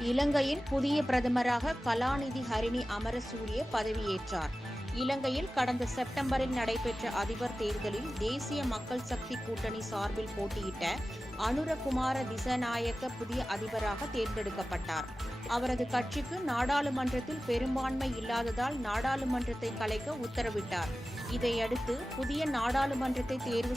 இலங்கையின் புதிய பிரதமராக கலாநிதி ஹரிணி அமரசூரிய பதவியேற்றார். இலங்கையில் கடந்த செப்டம்பரில் நடைபெற்ற அதிபர் தேர்தலில் தேசிய மக்கள் சக்தி கூட்டணி சார்பில் போட்டியிட்ட அனுரகுமார திசநாயக்க புதிய அதிபராக தேர்ந்தெடுக்கப்பட்டார். அவரது கட்சிக்கு நாடாளுமன்றத்தில் பெரும்பான்மை இல்லாததால் நாடாளுமன்றத்தை கலைக்க உத்தரவிட்டார். இதையடுத்து புதிய நாடாளுமன்றத்தை தேர்வு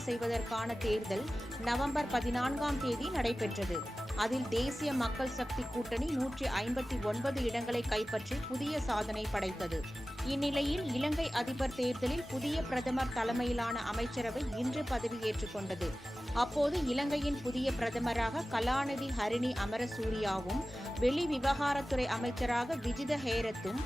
செய்வதற்கான தேர்தல் நவம்பர் பதினான்காம் தேதி நடைபெற்றது. அதில் தேசிய மக்கள் சக்தி கூட்டணி நூற்றி ஐம்பத்தி ஒன்பது இடங்களை கைப்பற்றி புதிய சாதனை படைத்தது. இந்நிலையில் இலங்கை அதிபர் தேர்தலில் புதிய பிரதமர் தலைமையிலான அமைச்சரவை இன்று பதவியேற்றுக் கொண்டது. அப்போது இலங்கையின் புதிய பிரதமராக கலாநிதி ஹரிணி அமரசூரியாவும் வெளி விவகாரத்துறை அமைச்சராக விஜித ஹேரத்தும்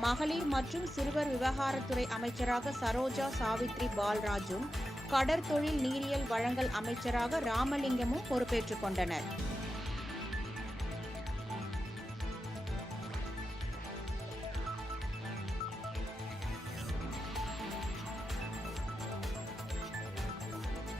மகளிர் மற்றும் சிறுவர் விவகாரத்துறை அமைச்சராக சரோஜா சாவித்ரி பால்ராஜும் கடற்தொழில் நீரியல் வழங்கல் அமைச்சராக ராமலிங்கமும் பொறுப்பேற்றுக் கொண்டனர்.